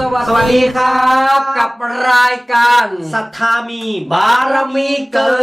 สวัสดีครับ กับรายการศรัทธามีบารมีเกิ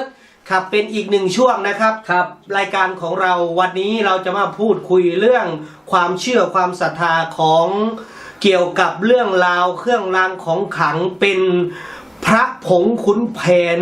ด ครับเป็นอีกหนึ่งช่วงนะครับครับ รายการของเราวันนี้เราจะมาพูดคุยเรื่องความเชื่อความศรัทธาของเกี่ยวกับเรื่องราวเครื่องรางของขลังเป็นพระผงขุนแผน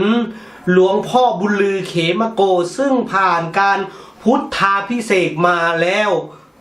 หลวงพ่อบุญลือเขมโก ซึ่งผ่านการพุทธาพิเศษกมาแล้ว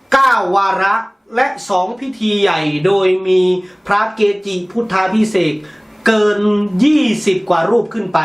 9 วาระ และ2พิธีใหญ่โดยมีพระเกจิพุทธาพิเศษกเกิน 20 กว่ารูปขึ้นไป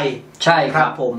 ใช่ครับผม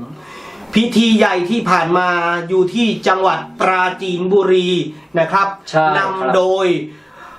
พิธีใหญ่ที่ผ่านมาอยู่ที่จังหวัดปราจีนบุรีนะครับใช่ครับนำโดย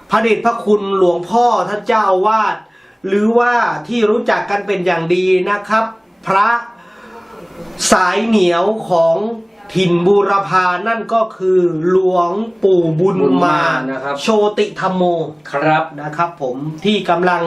พระเดชพระคุณหลวงพ่อท่านเจ้าอาวาสหรือว่าที่รู้จักกันเป็นอย่างดีนะครับ พระสายเหนียวของ ถิ่นบูรพานั่นก็คือหลวงปู่บุญบุญมามานะครับ โชติธรรมโมครับนะครับผมที่กำลัง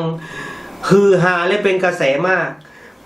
ฮือฮาและเป็นกระแสมาก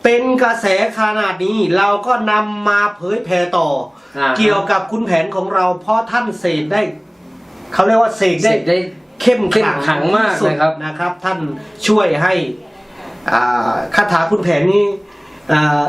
เป็นกระแสขนาดนี้เราก็นำมาเผยแผ่ต่ออา เกี่ยวกับคุณแผนของเรา เพราะท่านเสกได้เขาเรียกว่าเสกเสได้กได้ เข้มเข้มขังมากที่สุดนะครับ นะครับ ท่านช่วยให้อ่าคาถาคุณแผนนี้อ่า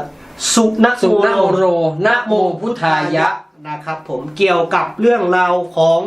สุนสุนโมโรนะนะโมพุทธายะนะครับผมเกี่ยวกับเรื่องราวของ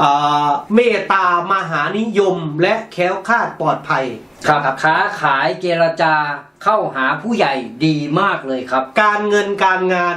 อาเมตตามหานิยมและแคล้วคลาดปลอดภัยครับค้าขายเจรจาเข้าหาผู้ใหญ่ดีมากเลยครับ การเงินการงาน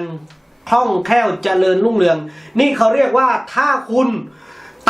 คล่องแคล่วเจริญรุ่งเรือง นี่เขาเรียกว่าถ้าคุณ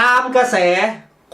ตามกระแส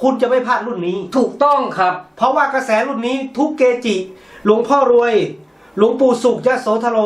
คุณจะไม่พลาดรุ่นนี้ ถูกต้องครับ เพราะว่ากระแสรุ่นนี้ทุกเกจิ หลวงพ่อรวย หลวงปู่สุขยโสธโร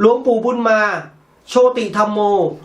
หลวงปู่บุญมา โชติธรรมโม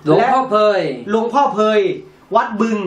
หลวงพ่อเพยหลวงพ่อเพยวัดบึง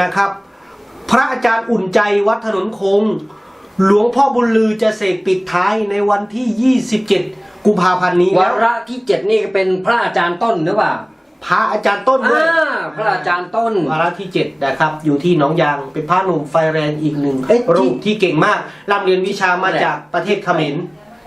นะครับ พระอาจารย์อุ่นใจวัดถนนคง หลวงพ่อบุญลือจะเสกปิดท้ายในวันที่ 27 กุมภาพันธ์นี้วาแล้วระที่เจ็ดนี่เป็นพระอาจารย์ต้นหรือเปล่าพระอาจารย์ต้นด้วย อ่าพระอาจารย์ต้น วาระที่ 7 นะครับ อยู่ที่หนองยางเป็นพระหนุ่มไฟแรงอีกหนึ่งเอ๊ะที่ รูปที่เก่งมากร่ำเรียนวิชามาที่แปดจากประเทศเขมร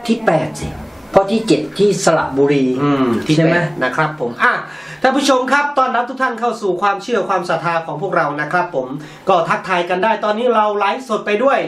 ที่แปดสิเพราะที่เจ็ดที่สระบุรีอืมที่ใช่ไหมแปดนะครับ ผมอะท่านผู้ชมครับต้อนรับทุกท่านเข้าสู่ความเชื่อความศรัทธาของพวกเรานะครับ ผมก็ทักทายกันได้ ตอนนี้เราไลฟ์สดไปด้วย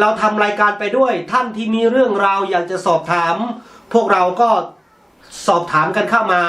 เราทำรายการไปด้วย ท่านที่มีเรื่องราวอยากจะสอบถาม พวกเราก็สอบถามกันเข้ามา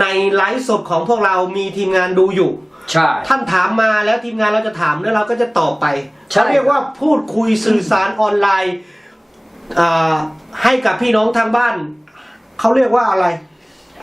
ในไลฟ์สดของพวกเรามีทีมงานดูอยู่ใช่ท่านถามมาแล้วทีมงานเราจะถามแล้วเราก็จะตอบไปใช่เขาเรียกว่าพูดคุยสื่อสารออนไลน์อ่า ให้กับพี่น้องทางบ้าน เขาเรียกว่าอะไร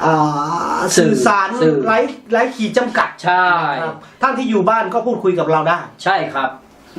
อ่าสื่อสารสื่อไร้ไร้ขีดจำกัดใช่นะครับท่านที่อยู่บ้านก็พูดคุยกับเราได้ ใช่ครับ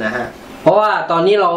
นะฮะเพราะว่าตอนนี้เรา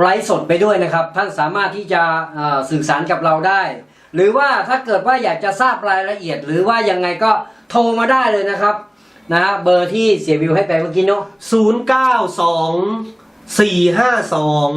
ไลฟ์สดไปด้วยนะครับ ท่านสามารถที่จะเอ่อสื่อสารกับเราได้ หรือว่าถ้าเกิดว่าอยากจะทราบรายละเอียด หรือว่ายังไงก็โทรมาได้เลยนะครับนะฮะเบอร์ที่เสียวิวให้ไปเมื่อกี้เนาะศูนย์เก้าสองสี่ห้าสอง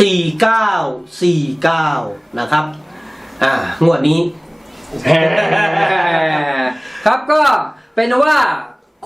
สี่เก้าสี่เก้านะครับ อ่างวดนี้ ครับก็เป็นว่า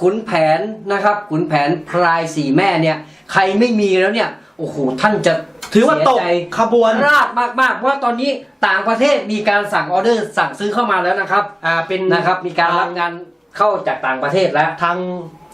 ขุนแผนนะครับ ขุนแผนพรายสี่แม่เนี่ย ใครไม่มีแล้วเนี่ย โอ้โห ท่านจะถือว่าตกเสียใจ ขบวน ราดมากๆเพราะว่าตอนนี้ต่างประเทศมีการสั่งออเดอร์สั่งซื้อเข้ามาแล้วนะครับอ่าเป็นนะครับ มีการรับงานเข้าจากต่างประเทศแล้ว ทาง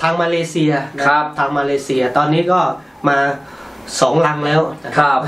ทางมาเลเซียนะครับ ทางมาเลเซีย ตอนนี้ก็มา สองลังแล้วนะครับ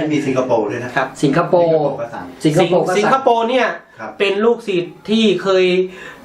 ที่มีสิงคโปร์ด้วยนะครับ สิงคโปร์ก็สั่ง สิงคโปร์ก็สิงคสั่งโปร์เนี่ย ครับเป็นลูกศิษย์ที่เคย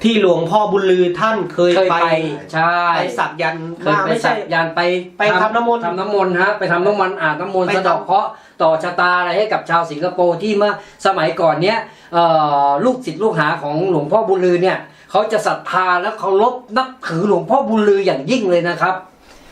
ที่หลวงพ่อบุญลือท่านเคยเคยไป ไปใช่ไปสักยันต์เคยมาไปไม่สัใช่ กยานไปไปทำน้ำมนต์ทำน้ำมนต์ฮะไปทำน้ำมันต์อ่านน้ำมนต์ไปทำ สะเดอกเคราะห์ต่อชะตาอะไรให้กับชาวสิงคโปร์ที่เมื่อสมัยก่อนเนี้ยเอ่อลูกศิษย์ลูกหาของหลวงพ่อบุญลือเนี่ยเขาจะศรัทธาและเคารพนับถือหลวงพ่อบุญลืออย่างยิ่งเลยนะครับ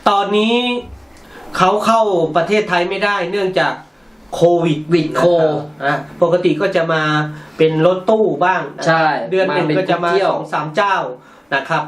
ตอนนี้ เขาเข้าประเทศไทยไม่ได้เนื่องจากโควิดวิดโคนะปกติก็จะมาเป็นรถตู้บ้างนะครับใช่ เดือนหนึ่งมาเป็นก็จะมาเที่ยวสองสามเจ้านะครับ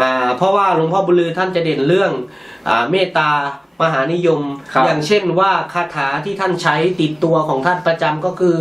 อ่าเพราะว่าหลวงพ่อบุญลือท่านจะเด่นเรื่องอาเมตตามหานิยมครับอย่างเช่นว่าคาถาที่ท่านใช้ติดตัวของท่านประจำก็คือ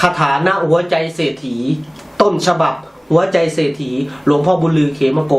คาถาหน้าหัวใจเศรษฐี ต้นฉบับหัวใจเศรษฐี หลวงพ่อบุญลือเขมโก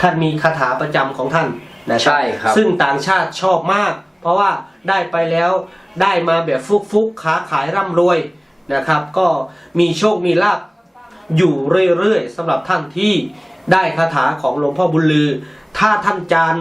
ท่านมีคาถาประจำของท่านนะครัใช่ครับซึ่งต่างชาติชอบมาก เพราะว่าได้ไปแล้วได้มาแบบฟุกๆค้าขายร่ำรวยนะครับ ก็มีโชคมีลาภอยู่เรื่อยๆสำหรับท่านที่ได้คาถาของหลวงพ่อบุญลือ ถ้าท่านจาน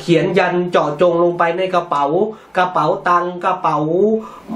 เขียนยันเจาะจงลงไปในกระเป๋า กระเป๋าตังค์กระเป๋า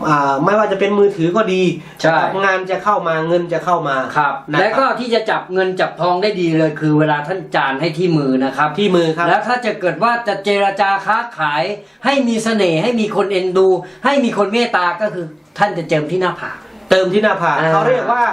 อ่าไม่ว่าจะเป็นมือถือก็ดีใช่งานจะเข้ามาเงินจะเข้ามาครับนะครับและก็ที่จะจับเงินจับทองได้ดีเลย คือเวลาท่านจานให้ที่มือนะครับ ที่มือครับ แล้วถ้าจะเกิดว่าจะเจรจาค้าขาย ให้มีเสน่ห์ให้มีคนเอ็นดู ให้มีคนเมตตาก็คือท่านจะเจิมที่หน้าผากเติมที่หน้าผากอ่าเขาเรียกว่า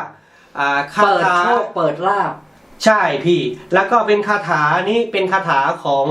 อ่าคาเปิดถาโชคเปิดลาบ ใช่พี่ แล้วก็เป็นคาถานี้เป็นคาถาของ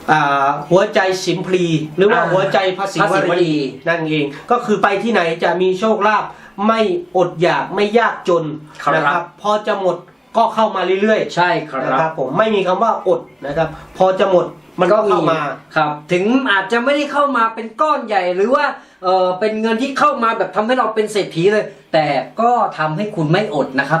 อ่าหัวใจสิมพลี หรือว่าอ่าหัวใจภาษีภาษีววลี ลีนั่นเอง ก็คือไปที่ไหนจะมีโชคลาภไม่อดอยากไม่ยากจนครับ นะครับ พอจะหมดก็เข้ามาเรื่อยใช่คๆนะรัครับบผมไม่มีคำว่าอดนะครับ พอจะหมด มันก็เข้ามาครับ ถึงอาจจะไม่ได้เข้ามาเป็นก้อนใหญ่หรือว่าเออเป็นเงินที่เข้ามาแบบทำให้เราเป็นเศรษฐีเลย แต่ก็ทำให้คุณไม่อดนะครับ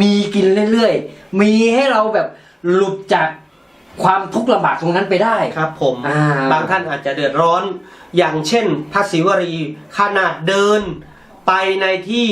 มีกินเรื่อยๆ มีให้เราแบบหลุดจากความทุกข์ลำบากตรงนั้นไปได้ครับผมอ่าบางท่านอาจจะเดือดร้อน อย่างเช่นพระศิวรีขนาดเดินไปในที่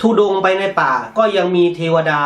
ทุดงไปในป่าก็ยังมีเทวดา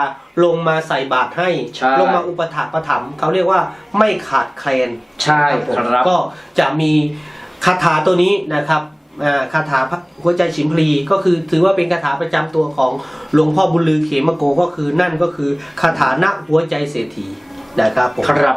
ลงมาใส่บาตรให้ ใช่ลงมาอุปถัมภ์ประถมภ์เขาเรียกว่าไม่ขาดแคลนใช่ผมครับ ก็จะมีคาถาตัวนี้นะครับอ่าคาถาพระหัวใจฉิมพลีก็คือถือว่าเป็นคาถาประจำตัวของหลวงพ่อบุญลือเขมโกก็คือนั่นก็คือคาถาณหัวใจเศรษฐีนะครับผม ครับ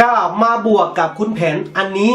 ก็มาบวกกับคุณแผนอันนี้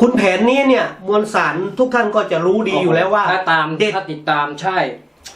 คุณแผนนี้เนี่ยมวลสารทุกท่านก็จะรู้ดีอยู่แล้วว่าถ้าตามเด็ด ถ้าติดตามใช่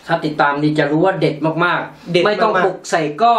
ถ้าติดตามนี่จะรู้ว่าเด็ดมากเด็ดๆ ไม่ต้องมากๆปลุกใส่ก็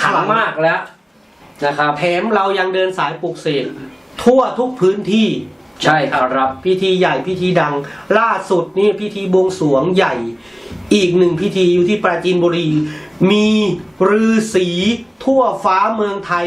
ขังขลังมากแล้วนะครับ แถมเรายังเดินสายปลูกเสกทั่วทุกพื้นที่ใช่ครับ พิธีใหญ่พิธีดัง ล่าสุดนี่พิธีบวงสรวงใหญ่ อีกหนึ่งพิธีอยู่ที่ปราจีนบุรี มีฤาษีทั่วฟ้าเมืองไทย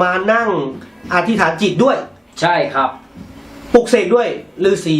มานั่งอธิษฐานจิตด้วย ใช่ครับ ปลุกเสกด้วยฤาษี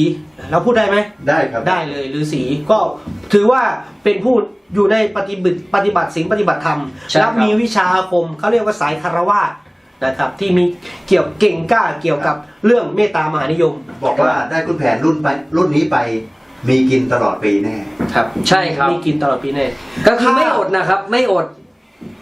เราพูดได้ไหมได้ครับ ได้เลยฤาษีก็ถือว่าเป็นผู้อยู่ในปฏิบัติปฏิบัติสิ่งปฏิบัติธรรมใช่ครับแล้วมีวิชาอาคมเขาเรียกว่าสายคารวาสนะครับ ที่มีเกี่ยวเก่งกล้าเกี่ยวกับเรื่องเมตตามหานิยม บอกว่าได้คุณแผนรุ่นไปรุ่นนี้ไปมีกินตลอดปีแน่ ครับ ใช่ครับ มีกินตลอดปีแน่ก็คือถ้าไม่อดนะครับ ไม่อด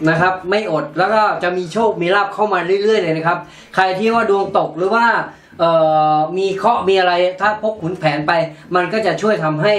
นะครับ ไม่อดแล้วก็จะมีโชคมีลาบเข้ามาเรื่อยๆเลยนะครับ ใครที่ว่าดวงตกหรือว่าเอ่อมีเคราะห์มีอะไรถ้าพกขุนแผนไป มันก็จะช่วยทำให้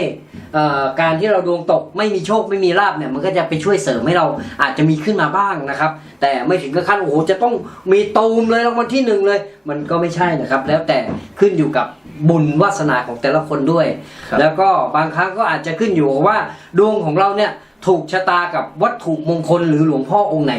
เอ่อการที่เราดวงตกไม่มีโชคไม่มีลาบเนี่ยมันก็จะไปช่วยเสริมให้เราอาจจะมีขึ้นมาบ้างนะครับ แต่ไม่ถึงกับขั้นโอ้โหจะต้องมีตูมเลยรางวัลที่หนึ่งเลย มันก็ไม่ใช่นะครับ แล้วแต่ขึ้นอยู่กับบุญวาสนาของแต่ละคนด้วยครับแล้วก็บางครั้งก็อาจจะขึ้นอยู่กับว่าดวงของเราเนี่ย ถูกชะตากับวัตถุมงคลหรือหลวงพ่อองค์ไหน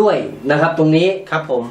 ด้วยนะครับ ตรงนี้ครับผม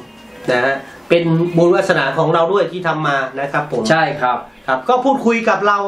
นะฮะเป็นบุญวาสนาของเราด้วยที่ทำมานะครับผมใช่ครับ ครับ ก็พูดคุยกับเรา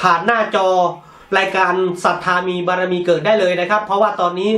ผ่านหน้าจอรายการศรัทธามีบารมีเกิดได้เลยนะครับ เพราะว่าตอนนี้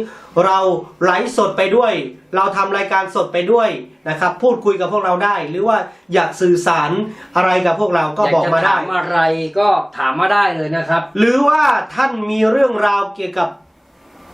เราไลฟ์สดไปด้วย เราทำรายการสดไปด้วยนะครับ พูดคุยกับพวกเราได้ หรือว่าอยากสื่อสารอะไรกับพวกเราก็บอกมาอยได้จะถามอะไรก็ถามมาได้เลยนะครับ หรือว่าท่านมีเรื่องราวเกี่ยวกับ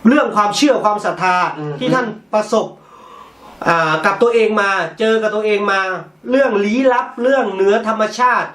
เรื่องความเชื่อความศรัทธาอืมที่ท่านประสบอ่ากับตัวเองมาเจอกับตัวเองมา เรื่องลี้ลับเรื่องเหนือธรรมชาติ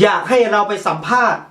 อยากให้เราไปสัมภาษณ์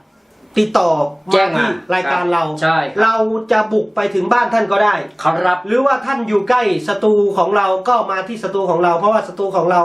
ติดต่อแจ้มางมาที่รายการเราใช่ครับเราจะบุกไปถึงบ้านท่านก็ได้ครับหรือว่าท่านอยู่ใกล้สตูของเราก็มาที่สตูของเรา เพราะว่าสตูของเรา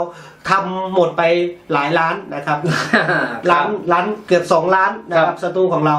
ทำหมดไปหลายล้านนะครับร้านร้านเกือบสองล้านนะคครัรับบสตูของเรา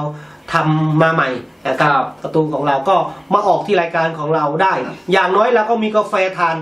ทำมาใหม่นะคครัรับบสตูของเราก็มาออกที่รายการของเราได้ อย่างน้อยเราก็มีกาแฟทาน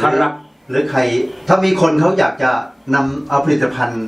ครับ หรือใครถ้ามีคนเขาอยากจะนำเอาผลิตภัณฑ์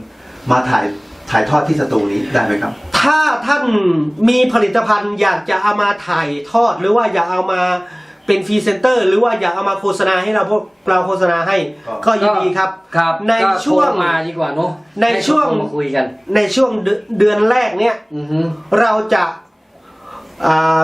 มาถ่ายถ่ายทอดที่สตูนี้ได้ไหมครับ ถ้าท่านมีผลิตภัณฑ์อยากจะเอามาถ่ายทอดหรือว่าอยากเอามา เป็นฟรีเซนเตอร์ หรือว่าอยากเอามาโฆษณาให้เราพวกเราโฆษณาให้ ก็ก็ยินดีครับ ครับในก็ช่วง โทรมาดีกว่าเนาะในช่วงให้เขาโทรมาคุยกัน ในช่วงเดือนเดือนแรกเนี่ย อือฮึเราจะอ่า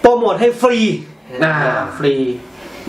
โปรโมทให้ฟรี อ่าฟรี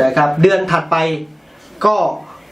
นะครับ เดือนถัดไปก็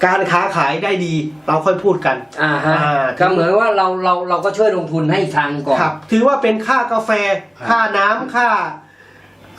การค้าขายได้ดี เราค่อยพูดกัน อ่าฮะอ่า ก็เหมือนว่าเราเราเราก็ช่วยลงทุนให้อีกทางก่อน ครับ ถือว่าเป็นค่ากาแฟครับค่าน้ำค่า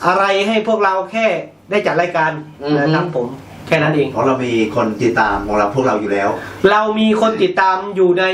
อะไรให้พวกเราแค่ ได้จัดรายการอือฮึนะครับผมแค่นั้นเอง เพราะเรามีคนติดตามของเราพวกเราอยู่แล้วเรามีคนติดตามอยู่ใน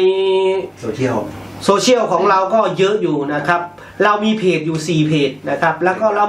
โซเชียลโซเชียลของเราก็เยอะอยู่นะครับ เรามีเพจอยู่4เพจนะครับ แล้วก็เรา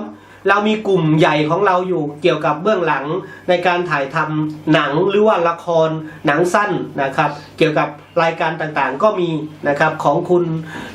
เรามีกลุ่มใหญ่ของเราอยู่เกี่ยวกับเบื้องหลังในการถ่ายทำหนังหรือว่าละครหนังสั้นนะครับ เกี่ยวกับรายการต่างๆ ก็มีนะครับของคุณ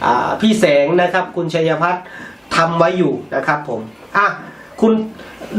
อ่าพี่แสงนะครับ คุณชัยพัฒน์ทำไว้อยู่นะครับผมอะคุณ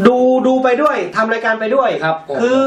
ดูดูไปด้วยทำรายการไปด้วยครับผมคือ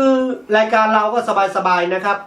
รายการเราก็สบายๆนะครับ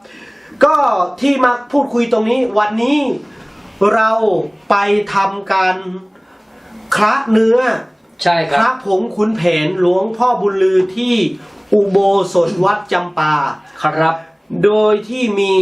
ก็ที่มาพูดคุยตรงนี้ วันนี้เราไปทำการคละเนื้อ ใช่คพรัระบ ผงขุนแผนหลวงพ่อบุญลือที่อุโบสถวัดจำปา ครับ โดยที่มี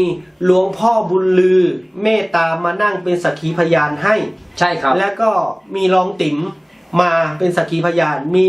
หลวงพ่อบุญลือ เมตตามานั่งเป็นสักขีพยานให้ ใช่ครับ และก็มีรองติ๋มมาเป็นสักขีพยาน มี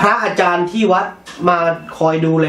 พระอาจารย์ที่วัดมาคอยดูแล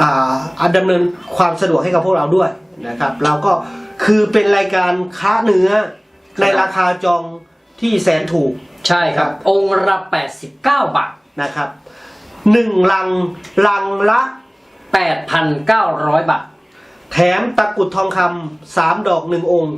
อ่าดำเนินความสะดวกให้กับพวกเราด้วยนะครับ เราก็คือเป็นรายการค้าเนื้อในราคาจองที่แสนถูกใช่ครับ องค์ละ89 บาทนะครับหนึ่งลังลังละ 8,900 บาท แถมตะกรุดทองคำสามดอกหนึ่งองค์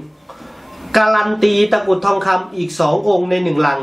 การันตีตะกรุดทองคำอีกสององค์ในหนึ่งลัง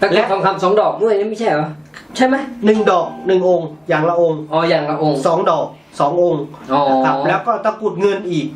ตะกรุดทองคำสองดอกด้วยนี่ไม่ใช่เหรอ ใช่ไหมหนึ่งดอกหนึ่งองค์ อย่างละองค์อ๋ออย่างละองค์ สองดอกสององค์อ๋อนะครับแล้วก็ตะกรุดเงินอีก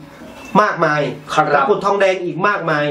มากมายครับ ตะกรุดทองแดงอีกมากมาย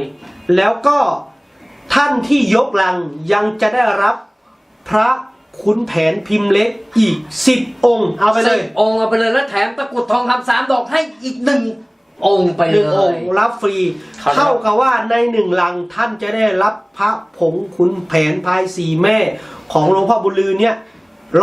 แล้วก็ท่านที่ยกลังยังจะได้รับพระขุนแผนพิมพ์เล็กอีกสิบองค์ เอาไปเลยสิบองค์เอาไปเลยแล้วแถมตะกรุดทองคำสามดอกให้อีกหนึ่ง องค์ไปหเลนึ่งองย ค์รับฟรี ครับ เท่ากับว่าในหนึ่งลังท่านจะได้รับพระผงขุนแผนพายสีแม่ ของหลวงพ่อบุญลือเนี่ย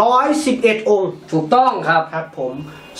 ร้อยสิบเอ็ดองค์ถูกต้องครับ ครับผม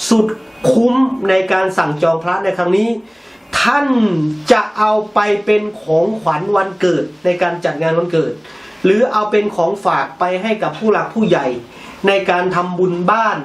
สุดคุ้มในการสั่งจองพระในครั้งนี้ ท่านจะเอาไปเป็นของขวัญวันเกิดในการจัดงานวันเกิด หรือเอาเป็นของฝากไปให้กับผู้หลักผู้ใหญ่ ในการทำบุญบ้าน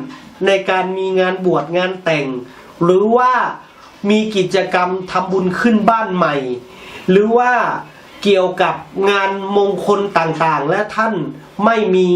ในการมีงานบวชงานแต่ง หรือว่า มีกิจกรรมทำบุญขึ้นบ้านใหม่ หรือว่าเกี่ยวกับงานมงคลต่างๆ และท่านไม่มี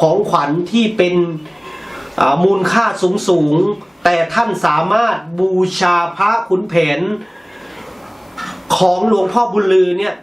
ของขวัญที่เป็นมูลค่าสูงสูงๆ แต่ท่านสามารถบูชาพระขุนแผน ของหลวงพ่อบุญลือเนี่ย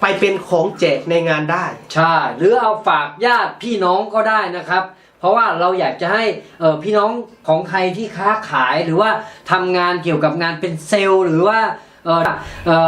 ไปเป็นของแจกในงานได้ ใช่ หรือเอาฝากญาติพี่น้องก็ได้นะครับ เพราะว่าเราอยากจะให้เอ่อพี่น้องของใครที่ค้าขายหรือว่าทำงานเกี่ยวกับงานเป็นเซลล์ หรือว่าเอ่อเอ่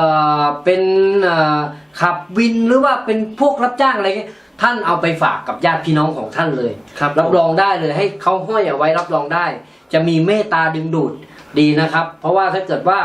อเป็นเอ่อขับวินหรือว่าเป็นพวกรับจ้างอะไรเงี้ยท่านเอาไปฝากกับญาติพี่น้องของท่านเลยครับรับรองได้เลยให้เขาห้อยเอาไว้รับรองได้ จะมีเมตตาดึงดูดดีนะครับ เพราะว่าถ้าเกิดว่า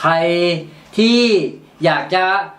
ใครที่อยากจะเอ่อ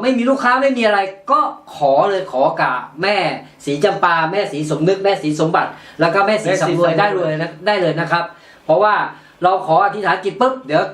ไม่มีลูกค้าไม่มีอะไรก็ขอเลยขอกะแม่สีจำปา แม่สีสมนึกแม่สีสมบัติ แล้วก็แม่สีแม่ศรีสำรวยสำรวยได้เลยนะได้เลยนะครับ เพราะว่าเราขออธิษฐานจิตปุ๊บเดี๋ยว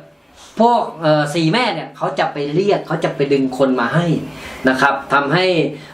พวกเอ่อสี่แม่เนี่ยเขาจะไปเรียกเขาจะไปดึงคนมาให้นะครับทำให้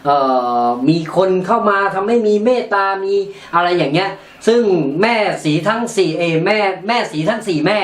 เอ่อมีคนเข้ามาทำให้มีเมตตามีอะไรอย่างเงี้ย ซึ่งแม่สีทั้งสี่เอแม่แม่สีทั้งสี่แม่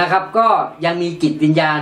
นะครับ ก็ยังมีจิตวิญญาณ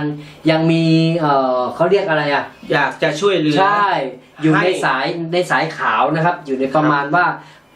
ยังมีเอ่อเขาเรียกอะไรอะ อยากจะช่วยเหลือ ใช่ อยู่ให้ในสายในสายขาวนะครับ อยู่ในประมาณว่า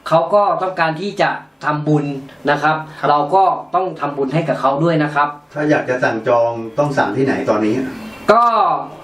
เขาก็ต้องการที่จะทำบุญนะครับ ครับ เราก็ต้องทำบุญให้กับเขาด้วยนะครับ ถ้าอยากจะสั่งจองต้องสั่งที่ไหนตอนนี้ ก็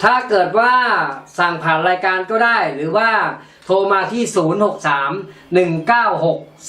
ถ้าเกิดว่าสั่งผ่านรายการก็ได้ หรือว่า โทรมาที่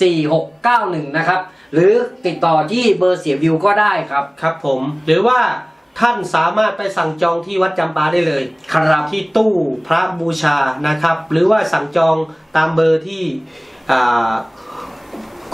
063-196-4691 นะครับ หรือติดต่อที่เบอร์เสียวิวก็ได้ครับ ครับผม หรือว่าท่านสามารถไปสั่งจองที่วัดจำปาได้เลยครับที่ตู้พระบูชานะครับ หรือว่าสั่งจองตามเบอร์ที่อ่า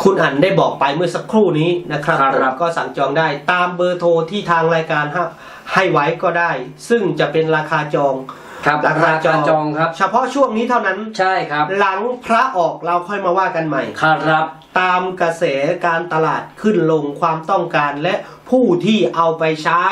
คุณอันได้บอกไปเมื่อสักครู่นี้นะครับครับก็สั่งจองได้ตามเบอร์โทรที่ทางรายการให้ให้ไว้ก็ได้ ซึ่งจะเป็นราคาจอง ครับราคาจองครับ เฉพาะช่วงนี้เท่านั้น ใช่ครับ หลังพระออกเราค่อยมาว่ากันใหม่ ครับ ตามกระแสการตลาดขึ้นลงความต้องการและผู้ที่เอาไปใช้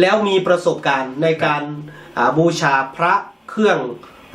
แล้วมีประสบการณ์ในการอ่าบูชาพระเครื่อง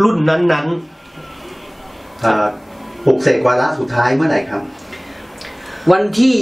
รุ่นนั้นอ่าปลุกเสกวาระสุดท้ายเมื่อไหร่ครับ วันที่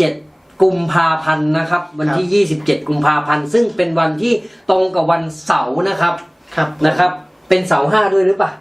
27กุมภาพันธ์นะครับ วันที่ 27 กุมภาพันธ์ ซึ่งเป็นวันที่ตรงกับวันเสาร์นะครับๆ ครับนะครับ เป็นเสาร์ห้าด้วยหรือเปล่า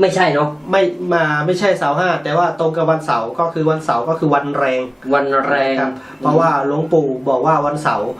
ไม่ใช่เนาะไม่มาไม่ใช่เสาร์ห้าแต่ว่าตรงกับวันเสาร์ก็คือวันเสาร์ก็คือวันแรง วันแรงครับ เพราะว่าหลวงปู่บอกว่าวันเสาร์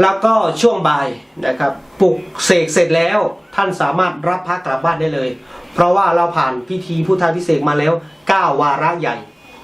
แล้วก็ช่วงบ่ายนะครับปลุกเสกเสร็จแล้วท่านสามารถรับพระกลับบ้านได้เลย เพราะว่าเราผ่านพิธีพุทธาพิเศษกมาแล้ว 9 วาระใหญ่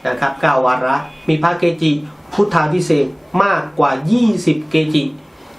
นะครับ9วาระมีพระเกจิพุทธาพิเศษกมากกว่า 20 เกจิ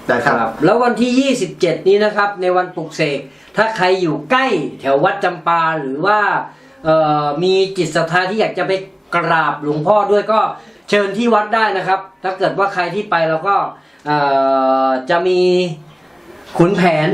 นะคครับรับ แล้ววันที่ 27 นี้นะครับ ในวันปลุกเสก ถ้าใครอยู่ใกล้แถววัดจำปาหรือว่าเอ่อมีจิตศรัทธาที่อยากจะไปกราบหลวงพ่อด้วยก็เชิญที่วัดได้นะครับ ถ้าเกิดว่าใครที่ไปเราก็เอ่อจะมีขุนแผน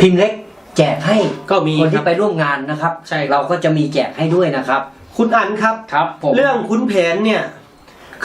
พิมพ์เล็กแจกให้ก็มีคนครัที่บไปร่วมงานนะครับใช่ครับเราก็จะมีแจกให้ด้วยนะครับ คุณอันครับครับผมเรื่องขุนแผนเนี่ย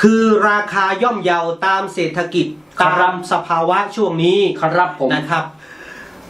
คือราคาย่อมเยาตามเศรษฐกิจ ครับ ตามสภาวะช่วงนี้ครับผมนะครับ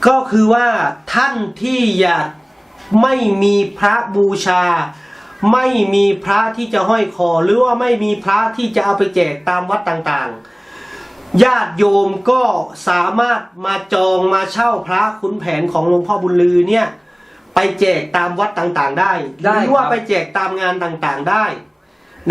ก็คือว่าท่านที่อยากไม่มีพระบูชา ไม่มีพระที่จะห้อยคอ หรือว่าไม่มีพระที่จะเอาไปแจกตามวัดต่างๆ ญาติโยมก็สามารถมาจองมาเช่าพระขุนแผนของหลวงพ่อบุญลือเนี่ย ไปแจกตามวัดต่างๆ ได้ ได้หรือว่าครับ ไปแจกตามงานต่างๆได้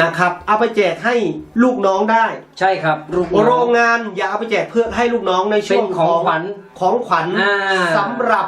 นะครับเอาไปแจกให้ลูกน้องได้ ใช่ครับลูกน้อง โรงงานอย่าเอาไปแจกเพื่อให้ลูกน้องในช่วงเป็นของขวัญของขวัญอ่า สำหรับ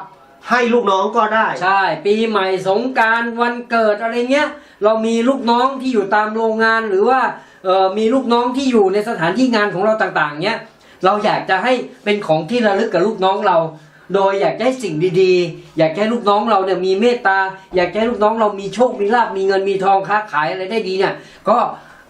ให้ลูกน้องก็ได้ ใช่ ปีใหม่สงกรารวันเกิดอะไรเงี้ย เรามีลูกน้องที่อยู่ตามโรงงานหรือว่าเอ่อมีลูกน้องที่อยู่ในสถานที่งานของเราต่างๆเนี้ยเราอยากจะให้เป็นของที่ระลึกกับลูกน้องเรา โดยอยากจะให้สิ่งดีๆ อยากจะให้ลูกน้องเราเนี่ยมีเมตตา อยากจะให้ลูกน้องเรามีโชค มีลาภมีเงิน มีทองค้าขายอะไรได้ดีเนี่ย ก็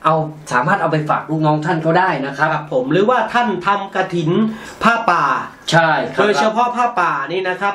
เอาสามารถเอาไปฝากลูกน้องท่านก็ได้นะครับครับผมหรือว่าท่านทำกระถินผ้าป่า ใช่ครัโดบยเฉพาะผ้าป่านี่นะครับ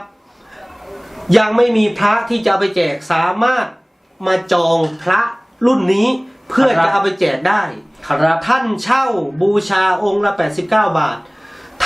ยังไม่มีพระที่จะเอาไปแจกสามารถมาจองพระรุ่นนี้เพื่อจะเอาไปแจกได้ครับท่านเช่าบูชาองค์ละ 89 บาท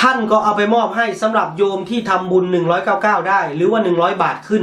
ท่านก็เอาไปมอบให้สำหรับโยมที่ทำบุญ 199 ได้ หรือว่า 100 บาทขึ้น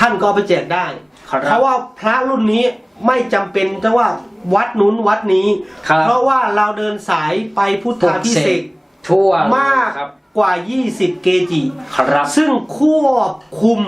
ท่านก็เอาไปแจกได้ครับเพราะว่าพระรุ่นนี้ไม่จำเป็นแต่ว่าวัดนู้นวัดนี้ครับเพราะว่าเราเดินสายไปพุทธาพิเศษกทั่วเลยมากครับกว่า 20 เกจิครับซึ่งควบคุม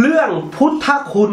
เรื่องพุทธคุณ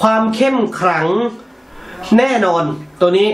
ความเข้มขลังแน่นอนตัวนี้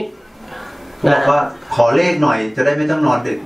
บอกว่าขอเลขหน่อยจะได้ไม่ต้องนอนดึก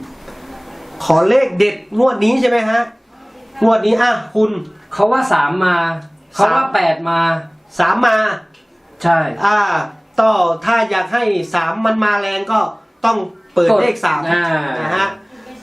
ขอเลขเด็ดงวดนี้ใช่ไหมฮะงวดนี้อะคุณเขาว่าสามมาเขาว่าสามแปดมา สามมา ใช่ อ่า ต่อถ้าอยากให้สามมันมาแรงก็ต้องเปิดกดเลขสามอ่านะฮะ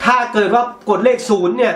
ถ้าเกิดว่ากดเลขศูนย์เนี่ย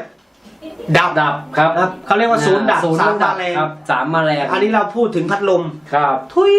ดับดับครับครับเขาเรียกว่าศูนย์ดับศูนย์สามดัมาบแรงครับสามมาแรงอันนี้เราพูดถึงพัดลมครับทุย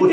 พูด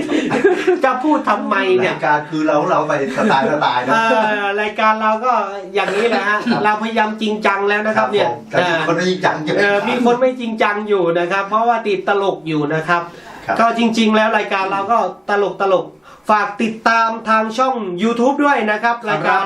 จะพูดทำไมเนี่ยรายการคือเราเราไปสไตล์สไตล์นะเอ่อรายการเราก็อย่างนี้แหละฮะเราพยายามจริงจังแล้วนะครับเนี่ยผมแต่มีคนไม่จริงจังอยู่เออมีคนไม่จริงจังอยู่นะครับ เพราะว่าติดตลกอยู่นะครับครับ ก็จริง ๆ แล้วรายการเราก็ตลกตลกฝากติดตามทางช่อง YouTube ด้วยนะครับ รายการ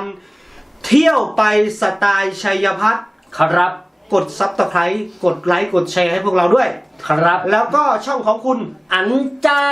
เที่ยวไปสไตล์ชัยพัฒน์ ครับ กดซับสไครต์กดไลค์กดแชร์ให้พวกเราด้วย ครับ แล้วก็ช่องของคุณอันจ้า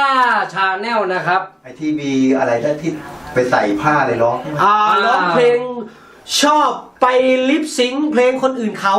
ชาแนลนะครับไอที่มีอะไรได้ที่ไปใส่ผ้าอะไรร้องอ่าอ่าร้องเพลงชอบไปลิปซิงค์เพลงคนอื่นเขา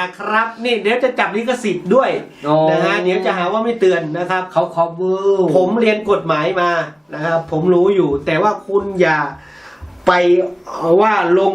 นะครับ นี่เดี๋ยวจะจับลิขสิทธิ์ด้วยโอ้ นะฮะเดี๋ยวจะหาว่าไม่เตือนนะครับ เขาคอเวอร์ผมเรียนกฎหมายมานะครับผมรู้อยู่ แต่ว่าคุณอย่าไปว่าลง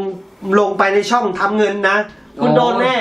ลงไปในช่องทำเงินนะ คุณโดนแน่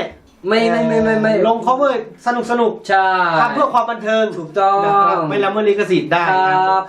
ไม่ไม่ไม่ไม่ไม่ลง cover สนุกสนุกใช่ทำเพื่อความบันเทิงถูกต้องนะครับไม่ละเมิดลิขสิทธิ์ได้คนะรับ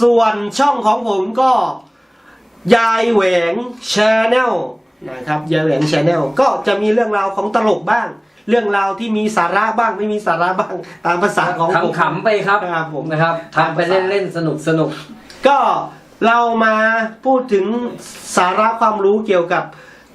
ส่วนช่องของผมก็ ยายแหวงชแนลนะครับยายแหวงชแนลก็จะมีเรื่องราวของตลกบ้าง เรื่องราวที่มีสาระบ้างไม่มีสาระบ้างตามภาษาของผมขำๆไปครับครับผมนะครับทำไปเล่นๆสนุกสนุกก็เรามาพูดถึงสาระความรู้เกี่ยวกับ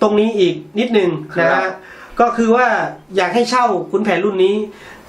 ตรงนี้อีกนิดหนึ่งนะครัฮะบ ก็คือว่าอยากให้เช่าขุนแผนรุ่นนี้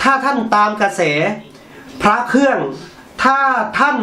ถ้าท่านตามกระแสพระเครื่อง ถ้าท่าน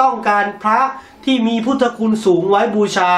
ต้องการพระที่มีพุทธคุณสูงไว้บูชา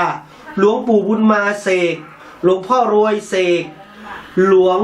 หลวงปู่บุญมาเสกหลวงพ่อรวยเสก หลวง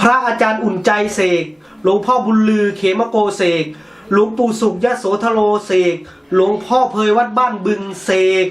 พระอาจารย์อุ่นใจเสก หลวงพ่อบุญลือเขมโกเสก หลวงปู่สุขยะโสธโรเสก หลวงพ่อเพยวัดบ้านบึงเสก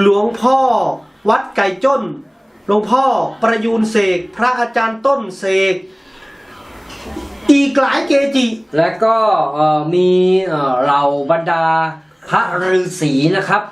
หลวงพ่อ วัดไก่จ้นหลวงพ่อประยูนเสก พระอาจารย์ต้นเสก อีกหลายเกจิ และก็เอ่อมีเอ่อเหล่าบรรดาพระฤาษีนะครับ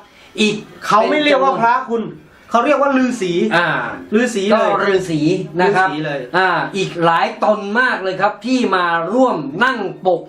อีกเขาไม่เรียกว่าพระคุณ เขาเรียกว่าฤาษีอ่าฤาษีก็เลยฤาษีนะครับฤาษีเลยอ่า อีกหลายตนมากเลยครับที่มาร่วมนั่งปก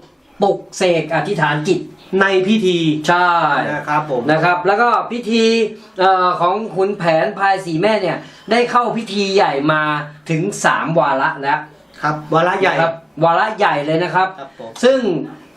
ปกเสกอธิษฐานจิต ในพิธีใช่นะครับผมนะครับ แล้วก็พิธีเอ่อของขุนแผนพายสีแม่เนี่ย ได้เข้าพิธีใหญ่มาถึง 3 วาระแล้วครับ วาระใหญ่นะครับ วาระใหญ่เลยนะครับครับผมซึ่ง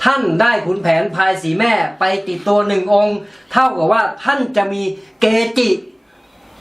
ท่านได้ขุนแผนพายสีแม่ไปติดตัวหนึ่งองค์ เท่ากับว่าท่านจะมีเกจิ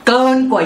เกินกว่า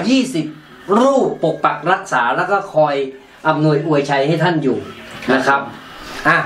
20 รูปปกปักรักษาแล้วก็คอยอำนวยอวยชัยให้ท่านอยู่นะครับอะ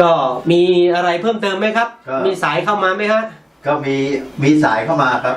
ก็มีอะไรเพิ่มเติมไหมครับ ก็ มีสายเข้ามาไหมฮะ ก็มีมีสายเข้ามาครับ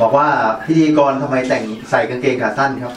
บอกว่าพิธีกรทำไมแต่งใส่กางเกงขาสั้นครับ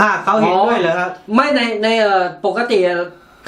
อ่าเขาเห็นด้วยเหรอครับ ไม่ในในเอ่อปกติ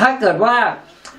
ถ้าเกิดว่า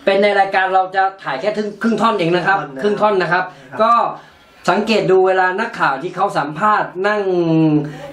เป็นในรายการเราจะถ่ายแค่ครึ่งครึ่งท่อนเองนะครับ คครึ่รึ่งงท่ท่ออนนนะครับ ครับ ก็สังเกตดูเวลานักข่าวที่เขาสัมภาษณ์นั่ง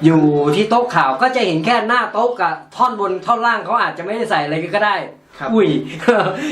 อยู่ที่โต๊ะข่าวก็จะเห็นแค่หน้าโต๊ะกับท่อนบนท่อนล่างเขาอาจจะไม่ได้ใส่อะไรก็ได้ครับ อุ้ย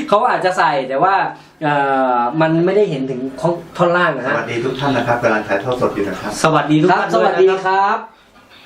เขาอาจจะใส่แต่ว่าเอ่อมันไม่ได้เห็นถึงของท่อนล่างนะสฮะวัสดีทุกท่านนะครับกำลังถ่ายทอดสดอยู่นะครับ สวัสดีทุกครับท่านสด้วยวัสดีนะคครับรับ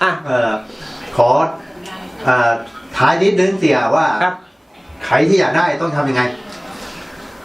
อะเอ่อขอเอ่อท้ายนิดนึงเสียว่าครับใครที่อยากได้ต้องทำยังไง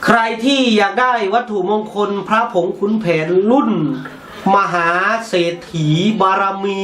ใครที่อยากได้วัตถุมงคลพระผงขุนแผนรุ่น มหาเศรษฐีบารมี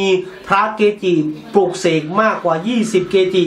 พระเกจิปลุกเสกมากกว่า 20 เกจิ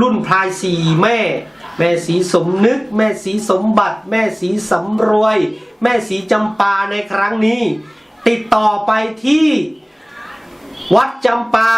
รุ่นพลายสีแม่ แม่สีสมนึก แม่สีสมบัติ แม่สีสำรวย แม่สีจำปาในครั้งนี้ ติดต่อไปที่วัดจำปา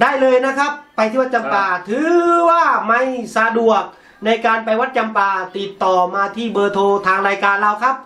ได้เลยนะครับ ไปที่วัดจำปาถือว่าไม่สะดวกในการไปวัดจำปาติดต่อมาที่เบอร์โทรทางรายการเราครับ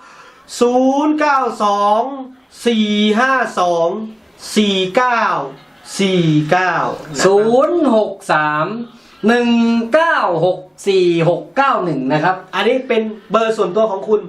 092 452 4949ศูนย์ หกสามหนึ่งเก้าหกสี่หกเก้าหนึ่งนะครับ อันนี้เป็นเบอร์ส่วนตัวของคุณ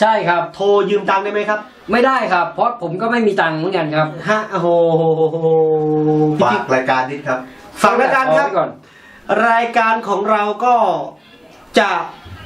ใช่ครับ โทรยืมตังค์ได้ไหมครับ ไม่ได้ครับ เพราะผมก็ไม่มีตังค์เหมือนกันครับ ฮะโอ้โหฝากรายการนิดครับ ฝากรายการครับ เอไว้ก่อน รายการของเราก็จะ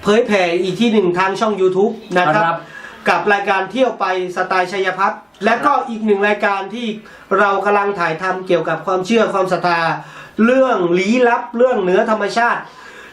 เผยแผ่อีกที่หนึ่งทางช่อง YouTube นะครับ ครับ กับรายการเที่ยวไปสไตล์ชัยพัฒน์และก็อีกหนึ่งรายการที่เรากำลังถ่ายทำเกี่ยวกับความเชื่อความศรัทธาเรื่องลี้ลับเรื่องเหนือธรรมชาติ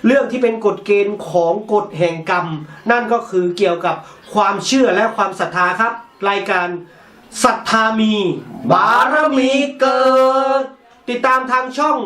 เรื่องที่เป็นกฎเกณฑ์ของกฎแห่งกรรม นั่นก็คือเกี่ยวกับความเชื่อและความศรัทธาครับ รายการศรัทธามี บารมีเกิด ติดตามทางช่อง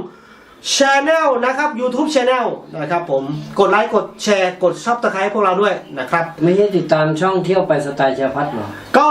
Channel นะครับ YouTube Channel นะครับผมกดไลค์กดแชร์กดซับสไครต์พวกเราด้วยนะครับ ไม่ใช่ติดตามช่องเที่ยวไปสไตล์ชาพัฒน์หรอ ก็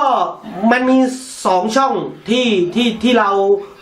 มันมีสองช่องที่ที่ที่เรา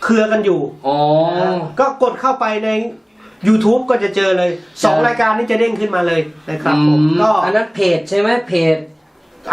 เครือกันอยู่ อ๋อ ก็กดเข้าไปใน YouTube ก็จะเจอเลยสองใช่รายการนี้จะเด้งขึ้นมาเลยนะครับผมอืมก็อันนั้นเพจใช่ไหมเพจ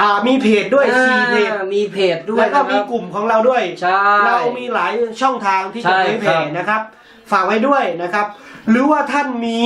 อ่ามีเพจด้วยสี่เพจอ่ามีเพจด้วยแล้วก็นะคมีรับกลุ่มของเราด้วยใช่เรามีหลายช่องทางที่จะใช่เผยครัแผ่บนะครับ ฝากไว้ด้วยนะครับ หรือว่าท่านมี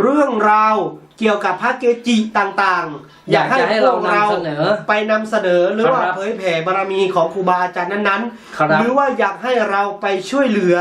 เรื่องราวเกี่ยวกับพระเกจิต่างๆ อยากจะให้เราพวกนำเสนอไปนำเสนอหรือว่าครับเผยแผ่บารมีของครูบาอาจารย์นั้นครับๆหรือว่าอยากให้เราไปช่วยเหลือ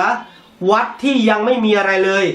วัดที่ยังไม่มีอะไรเลย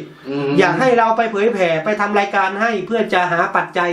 มอยากให้เราไปเผยแผ่ไปทำรายการให้เพื่อจะหาปัจจัย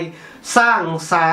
สร้างสา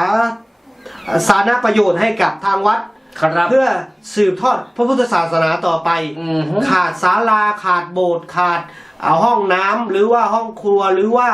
สาธารณประโยชน์ให้กับทางวัด ครับเพื่อสืบทอดพระพุทธศาสนาต่อไป อืมฮึ ขาดศาลาขาดโบสถ์ขาดเอาห้องน้ำหรือว่าห้องครัวหรือว่า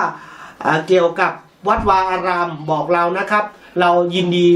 อ่าเกี่ยวกับวัดวาอารามบอกเรานะครับ เรายินดี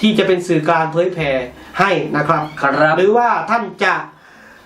ที่จะเป็นสื่อกลางเผยแผ่ให้นะครับ ครับหรือว่าท่านจะ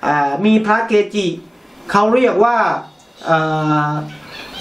อ่ามีพระเกจิ เขาเรียกว่าอ่า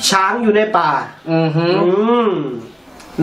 ช้างอยู่ในป่า อืมฮึ อืม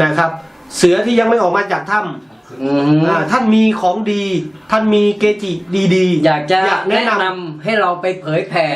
นะครับ เสือที่ยังไม่ออกมาจากถ้ำ อืมฮึอ่าท่านมีของดี ท่านมีเกจิดีๆ อยากจะอยากแนะแนะนำนำให้เราไปเผยแผ่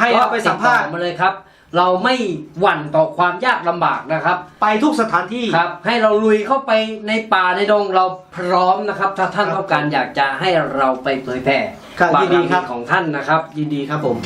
ให้เราไปสัมภาษณ์ ก็ติดต่อมาเลยครับ เราไม่หวั่นต่อความยากลำบากนะครับ ไปทุกสถานที่ ครับ ให้เราลุยเข้าไปในป่าในดงเราพร้อมนะครับ ถ้าท่านครับต้องการอยากจะให้เราไปเผยแผ่ครับบารยินดีมีครับ ของท่านนะครับ ยินดีครับผม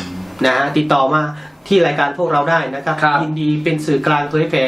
นะฮะติดต่อมาที่รายการพวกเราได้นะครับ ครับ ยินดีเป็นสื่อกลางเผยแผ่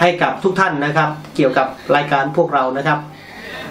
ให้กับทุกท่านนะครับ เกี่ยวกับรายการพวกเรานะครับ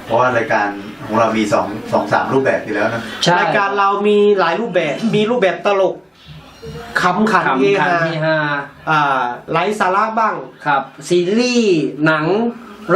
เพราะว่ารายการของเรามีสองสองสามรูปแบบอยู่แล้วนะใช่ รายการเรามีหลายรูปแบบ มีรูปแบบตลกขำขันเฮขำขันฮาเฮฮาอ่าไร้สาระบ้าง ครับ ซีรีส์หนัง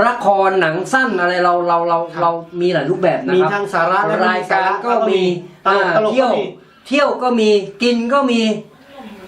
ละครหนังสั้นอะไรเราเราเราครับเรามีหลายรูปแบบนะมีครับทั้งสาระและไม่รายมีสาการระก็มีตลกอ่าตลกเที่ยวก็มีเที่ยวก็มีกินก็มี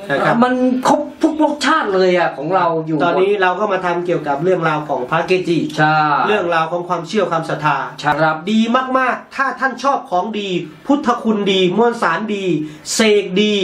นะครับมันครบทุกรสชาติเลยอะของเราอยู่ตอนนี้เราก็มาทำเกี่ยวกับเรื่องราวของพระเกจิใช่เรื่องราวของความเชื่อความศรัทธาครับดีมากๆ ถ้าท่านชอบของดี พุทธคุณดีมวลสารดี เสกดี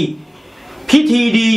พิธีดี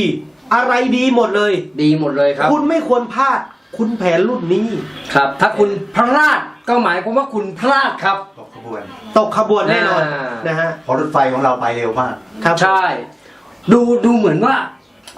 อะไรดีหมดเลย ดีหมดเลยครับ คุณไม่ควรพลาดคุณแผนรุ่นนี้ครับ ถ้าคุณพลาดก็หมายความว่าคุณพลาดครับตกขบวนตกขบวนแน่นอนอ่านนะฮะเพราะรถไฟของเราไปเร็วมากครับใช่ ดูดูเหมือนว่า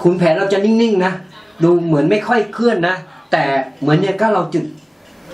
ขุนแผนเราจะนิ่งๆนะดูเหมือนไม่ค่อยเคลื่อนนะ แต่เหมือนเนี่ยก็เราจุด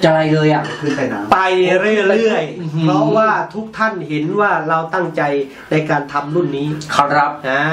ใจเลยอะขึ้นใต้น้ไปเรื่อยอื้อหือๆเพราะว่าทุกท่านเห็นว่าเราตั้งใจในการทำรุ่นนี้ครับอ่า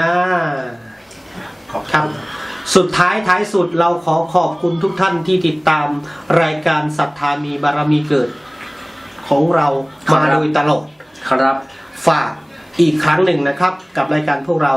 ำขอบครับ สุดท้ายท้ายสุดเราขอขอบคุณทุกท่านที่ติดตามรายการศรัทธามีบารมีเกิด ของเรามาโดยตลอดครับ ฝากอีกครั้งหนึ่งนะครับ กับรายการพวกเรา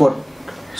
กด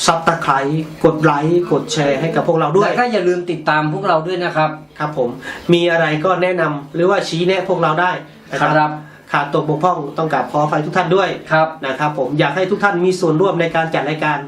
ซับตะไคร้กดไลค์กดแชร์ให้กับพวกเราด้วย แล้วก็อย่าลืมติดตามพวกเราด้วยนะครับ ครับผมมีอะไรก็แนะนำหรือว่าชี้แนะพวกเราได้นะครับขาดตกบกพร่องต้องกราบขออภัยทุกท่านด้วยครับ นะครับ ผมอยากให้ทุกท่านมีส่วนร่วมในการจัดรายการ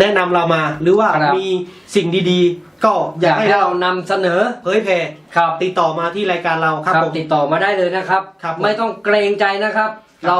แนะนำเรามาหรือว่าครับ มีสิ่งดีๆ ก็อายอยากกให้ให้เราเรานำเสนอเผยแผ่ครับติดต่อมาที่รายการเราครับผม ติดต่อมาได้เลยนะครับ ครับผมไม่ต้องเกรงใจนะครับเรา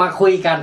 มาคุยกัน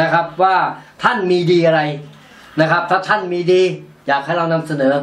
นะครับว่าท่านมีดีอะไร นะครับ ถ้าท่านมีดี อยากให้เรานำเสนอ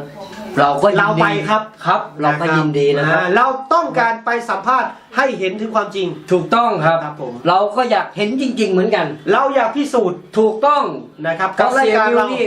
เราก็ยินดีเราไปครับครับ เราก็ยินดีนะครับ อ่าเราต้องการไปสัมภาษณ์ให้เห็นถึงความจริง ถูกต้องครับ ครับผม เราก็อยากเห็นจริง ๆ เหมือนกัน เราอยากพิสูจน์ถูกต้องนะครับเพราะรายเสียการวิวเรานี่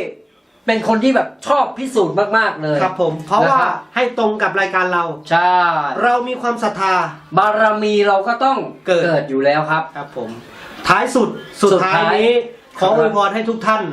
เป็นคนที่แบบชอบพิสูจน์มากๆเลยครับผม เพราะว่านะครับให้ตรงกับรายการเรา ใช่เรามีความศรัทธา บารมีเราก็ต้องเกิดดอยู่แล้วครับ ครับผม ท้ายสุดสุดสุดท้าท้ายยนี้ ขอครับอวยพรให้ทุกท่าน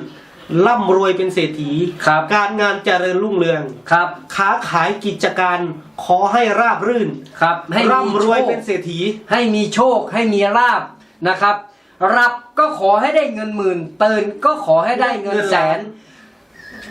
ร่ำรวยเป็นเศรษฐี ครับการงานเจริญรุ่งเรือง ครับ ค้าขายกิจการขอให้ราบรื่น ครับ ให้มีร่ำรวยโชคเป็นเศรษฐี ให้มีโชค ให้มีลาบนะครับ รับก็ขอให้ได้เงินหมื่นตื่นก็ขอให้ได้เงินแสน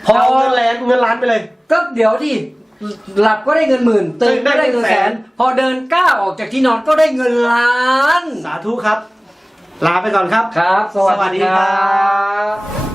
พพออเงินแลนเงินล้านไปเลย ก็เดี๋ยวที่หลับก็ได้เงินหมื่นตื่นตื่นได้ก็ได้เงินแสเงินแสนนพอเดินก้าวออกจากที่นอนก็ได้เงินล้านสาธุครับ ลาไปก่อนครับ ครับ สวัสสวัสดีดีคครัรับ